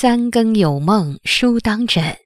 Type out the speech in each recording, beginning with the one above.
三更有梦书当枕，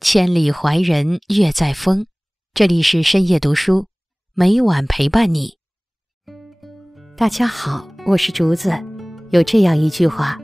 千里怀人月在风。这里是深夜读书，每晚陪伴你。大家好，我是竹子。有这样一句话：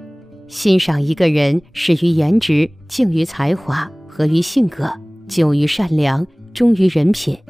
欣赏一个人，始于颜值，敬于才华，合于性格，久于善良，忠于人品。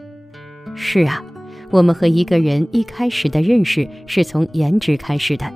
是啊，我们和一个人一开始的认识是从颜值开始的，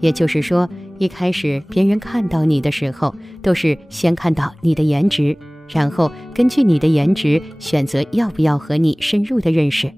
也就是说。一开始，别人看到你的时候，都是先看到你的颜值，然后根据你的颜值选择要不要和你深入的认识。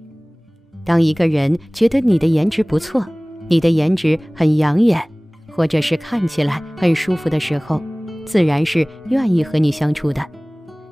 当一个人觉得你的颜值不错，你的颜值很养眼，或者是看起来很舒服的时候，自然是愿意和你相处的，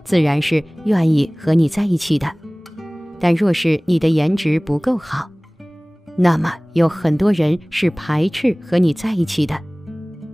自然是愿意和你在一起的。但若是你的颜值不够好，那么有很多人是排斥和你在一起的。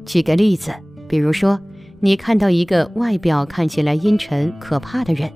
举个例子，比如说，你看到一个外表看起来阴沉可怕的人，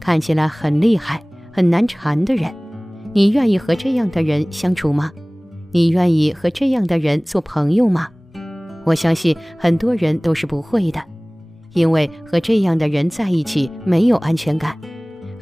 看起来很厉害、很难缠的人，你愿意和这样的人相处吗？你愿意和这样的人做朋友吗？我相信很多人都是不会的，因为和这样的人在一起没有安全感，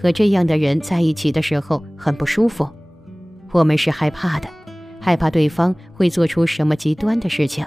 和这样的人在一起的时候很不舒服，我们是害怕的，害怕对方会做出什么极端的事情。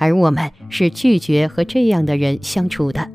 而我们是拒绝和这样的人相处的。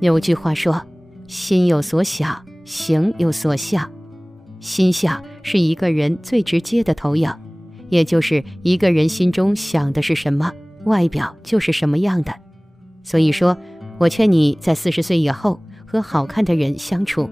有句话说：“心有所想，行有所向。”心相是一个人最直接的投影，也就是一个人心中想的是什么，外表就是什么样的。所以说，我劝你在四十岁以后和好看的人相处。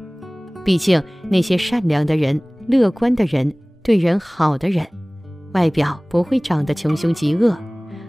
毕竟那些善良的人、乐观的人、对人好的人，外表不会长得穷凶极恶。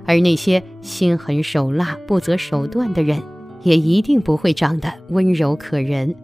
而那些心狠手辣、不择手段的人，也一定不会长得温柔可人。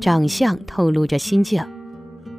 长相透露着心境。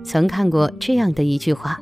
曾看过这样的一句话：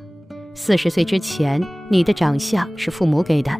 四十岁之前，你的长相是父母给的；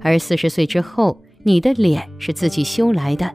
而四十岁之后，你的脸是自己修来的。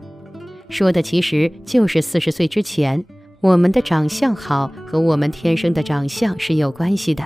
说的其实就是四十岁之前，我们的长相好和我们天生的长相是有关系的。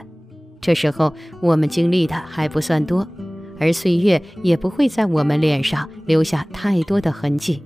这时候我们经历的还不算多，而岁月也不会在我们脸上留下太多的痕迹。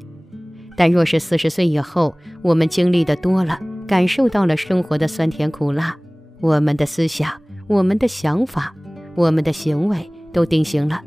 但若是四十岁以后，我们经历的多了，感受到了生活的酸甜苦辣，我们的思想、我们的想法、我们的行为都定型了。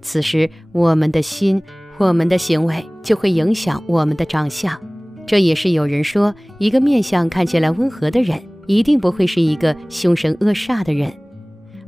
此时，我们的心、我们的行为就会影响我们的长相。这也是有人说，一个面相看起来温和的人，一定不会是一个凶神恶煞的人。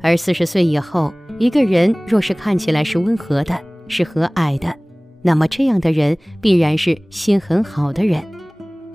而四十岁以后，一个人若是看起来是温和的，是和蔼的，那么这样的人必然是心很好的人。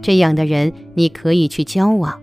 这样的人你可以去交往。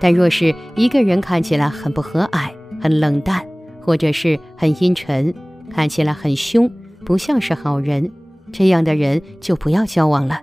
但若是一个人看起来很不和蔼、很冷淡，或者是很阴沉，看起来很凶，不像是好人，这样的人就不要交往了。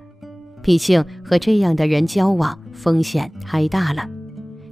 毕竟和这样的人交往风险太大了。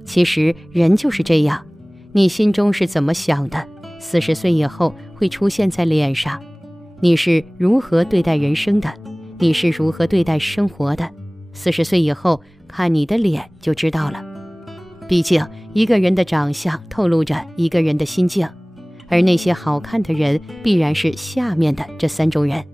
其实人就是这样。你心中是怎么想的？四十岁以后会出现在脸上。你是如何对待人生的？你是如何对待生活的？四十岁以后看你的脸就知道了。毕竟一个人的长相透露着一个人的心境，而那些好看的人必然是下面的这三种人。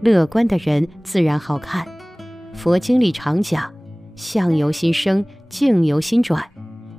乐观的人自然好看。佛经里常讲：相由心生，境由心转。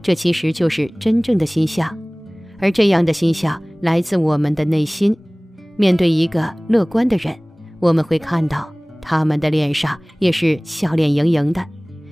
这其实就是真正的心相，而这样的心相来自我们的内心。面对一个乐观的人，我们会看到他们的脸上也是笑脸盈盈的，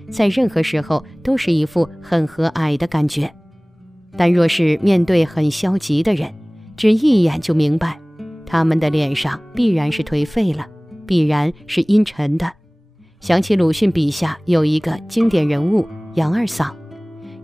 在任何时候都是一副很和蔼的感觉。但若是面对很消极的人，只一眼就明白，他们的脸上必然是颓废了，必然是阴沉的。想起鲁迅笔下有一个经典人物杨二嫂。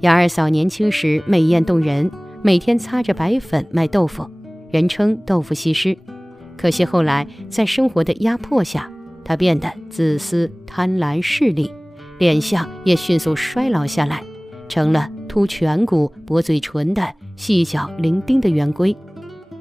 杨二嫂年轻时美艳动人，每天擦着白粉卖豆腐，人称豆腐西施。可惜后来在生活的压迫下，她变得自私、贪婪、势利，脸相也迅速衰老下来，成了凸颧骨、薄嘴唇的细脚伶仃的圆规。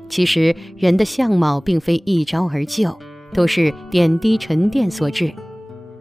其实人的相貌并非一朝而就，都是点滴沉淀所致。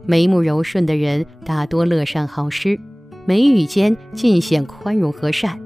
眉目柔顺的人大多乐善好施。眉宇间尽显宽容和善，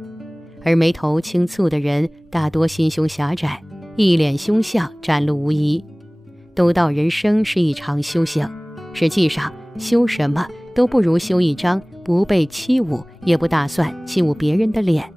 而眉头轻蹙的人大多心胸狭窄，一脸凶相，展露无遗。都道人生是一场修行，实际上修什么都不如修一张不被欺侮，也不打算欺侮别人的脸。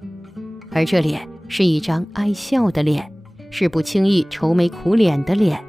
而这脸是一张爱笑的脸，是不轻易愁眉苦脸的脸。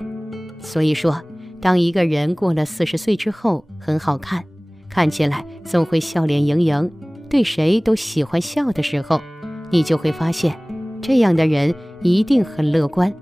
所以说，当一个人过了四十岁之后，很好看，看起来总会笑脸盈盈，对谁都喜欢笑的时候，你就会发现，这样的人一定很乐观，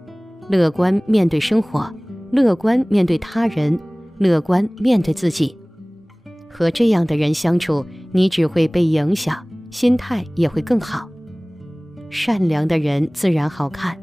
乐观面对生活。乐观面对他人，乐观面对自己。和这样的人相处，你只会被影响，心态也会更好。善良的人自然好看。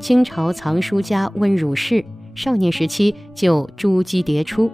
清朝藏书家温儒士少年时期就珠玑迭出，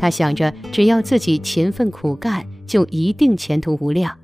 他想着只要自己勤奋苦干，就一定前途无量。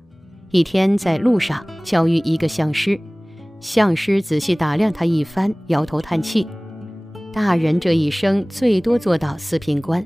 一天在路上巧遇一个相师，相师仔细打量他一番，摇头叹气。大人这一生最多做到四品官，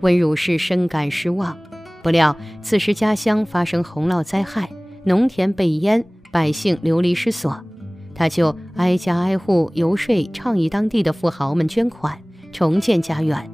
温儒士深感失望。不料此时家乡发生洪涝灾害，农田被淹，百姓流离失所，他就挨家挨户游说，倡议当地的富豪们捐款重建家园。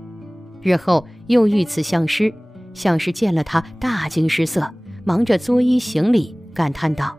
日后又遇此相师，相师见了他大惊失色，忙着作揖行礼，感叹道：“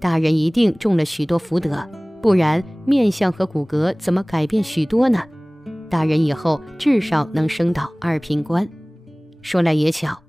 大人一定中了许多福德。”不然，面相和骨骼怎么改变许多呢？大人以后至少能升到二品官。说来也巧，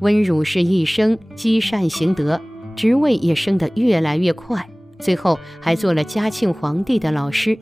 温儒士一生积善行德，职位也升得越来越快，最后还做了嘉庆皇帝的老师。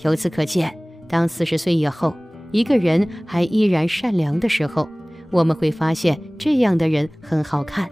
由此可见，当四十岁以后，一个人还依然善良的时候，我们会发现这样的人很好看，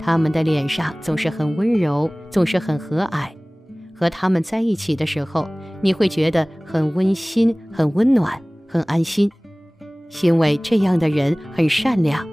他们的脸上总是很温柔，总是很和蔼。和他们在一起的时候，你会觉得很温馨、很温暖、很安心，因为这样的人很善良，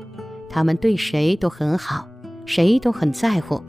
他们对谁都很好，谁都很在乎，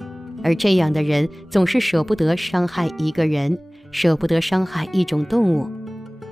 而这样的人总是舍不得伤害一个人，舍不得伤害一种动物。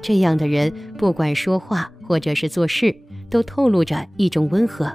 这样的人不管说话或者是做事，都透露着一种温和。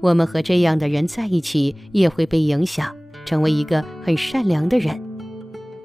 我们和这样的人在一起，也会被影响，成为一个很善良的人。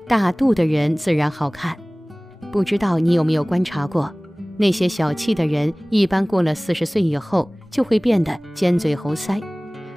大度的人自然好看，不知道你有没有观察过，那些小气的人一般过了四十岁以后就会变得尖嘴猴腮，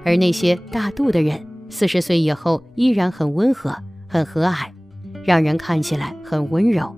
而那些大度的人四十岁以后依然很温和、很和蔼，让人看起来很温柔。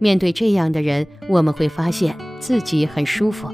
面对这样的人，我们会发现自己很舒服。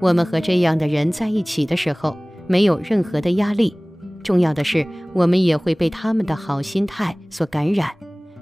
我们和这样的人在一起的时候，没有任何的压力。重要的是，我们也会被他们的好心态所感染，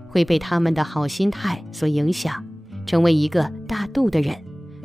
会被他们的好心态所影响，成为一个大度的人，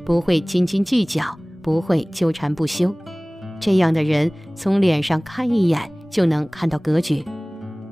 不会斤斤计较，不会纠缠不休。这样的人，从脸上看一眼就能看到格局。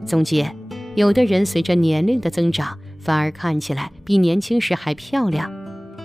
总结：有的人随着年龄的增长，反而看起来比年轻时还漂亮，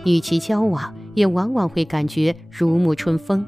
与其交往，也往往会感觉如沐春风。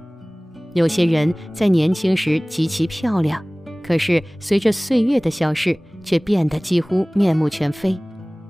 有些人在年轻时极其漂亮，可是随着岁月的消逝，却变得几乎面目全非。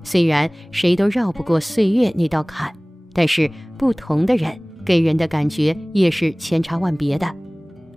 虽然谁都绕不过岁月那道坎，但是不同的人给人的感觉也是千差万别的。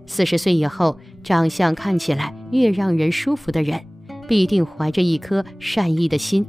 四十岁以后，长相看起来越让人舒服的人，必定怀着一颗善意的心；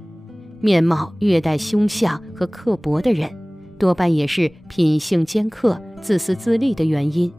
面貌越带凶相和刻薄的人，多半也是品性尖刻、自私自利的原因。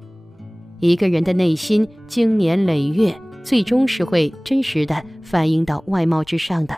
一个人的内心经年累月，最终是会真实的反映到外貌之上的。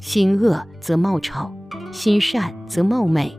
心恶则貌丑，心善则貌美，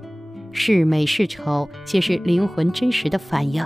是美是丑，皆是灵魂真实的反应。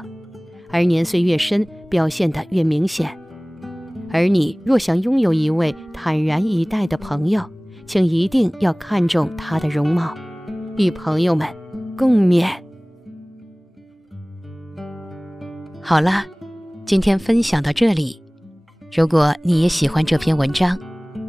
而年岁越深，表现得越明显。而你若想拥有一位坦然以待的朋友，请一定要看重他的容貌，与朋友们共勉。好了，今天分享到这里。如果你也喜欢这篇文章，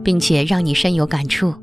并且让你深有感触，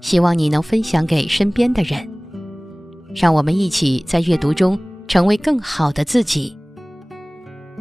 希望你能分享给身边的人，让我们一起在阅读中成为更好的自己。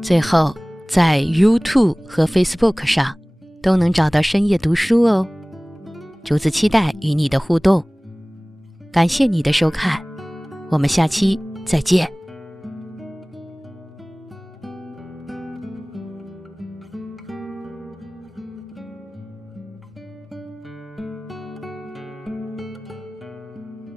最后，在 YouTube 和 Facebook 上都能找到深夜读书哦。竹子期待与你的互动，感谢你的收看，我们下期再见。